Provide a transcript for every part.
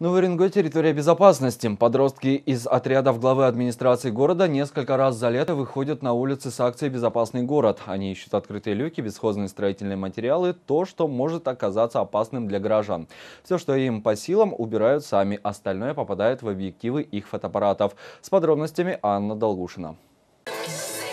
Новый Уренгой – территория безопасности. Подростки из отрядов главы администрации города несколько раз за лето выходят на улицы с акцией «Безопасный город». Они ищут открытые люки, бесхозные строительные материалы, то, что может оказаться опасным для горожан. Все, что им по силам, убирают сами. Остальное попадает в объективы их фотоаппаратов. С подробностями Анна Долгушина.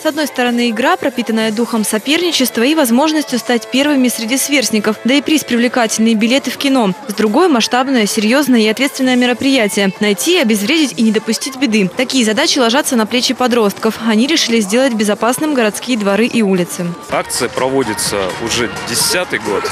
С одной стороны, игра, пропитанная духом соперничества и возможностью стать первыми среди сверстников, да и приз привлекательные билеты в кино. С другой – масштабное, серьезное и ответственное мероприятие. Найти, обезвредить и не допустить беды. Такие задачи ложатся на плечи подростков. Они решили сделать безопасным городские дворы и улицы. Акция проводится уже десятый год.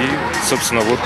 И, собственно, вот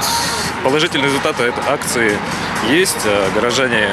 положительные результаты этой акции есть. А горожане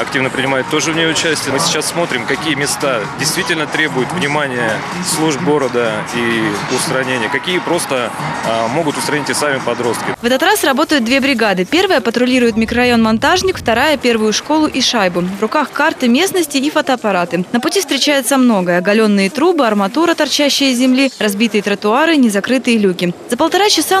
активно принимают тоже в ней участие. Мы сейчас смотрим, какие места действительно требуют внимания служб города и устранения, какие просто а, могут устранить и сами подростки. В этот раз работают две бригады. Первая патрулирует микрорайон «Монтажник», вторая – первую школу и шайбу. В руках карты местности и фотоаппараты. На пути встречается многое. Оголенные трубы, арматура, торчащая из земли, разбитые тротуары, незакрытые люки. За полтора часа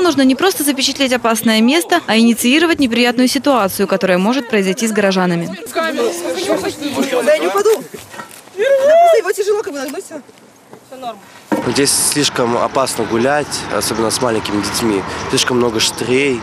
нужно не просто запечатлеть опасное место, а инициировать неприятную ситуацию, которая может произойти с горожанами. Да я не упаду. Просто его тяжело как бы нагнуться. Все норм. Здесь слишком опасно гулять, особенно с маленькими детьми. Слишком много штрей,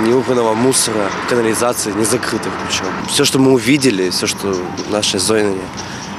неубранного мусора, канализации, не закрытых причем. Все, что мы увидели, все, что в нашей зоне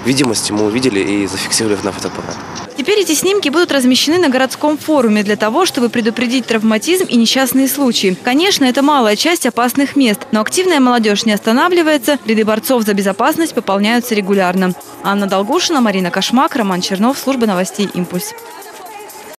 видимости мы увидели и зафиксировали на фотоаппарат. Теперь эти снимки будут размещены на городском форуме для того, чтобы предупредить травматизм и несчастные случаи. Конечно, это малая часть опасных мест, но активная молодежь не останавливается, ряды борцов за безопасность пополняются регулярно. Анна Долгушина, Марина Кошмак, Роман Чернов, служба новостей «Импульс».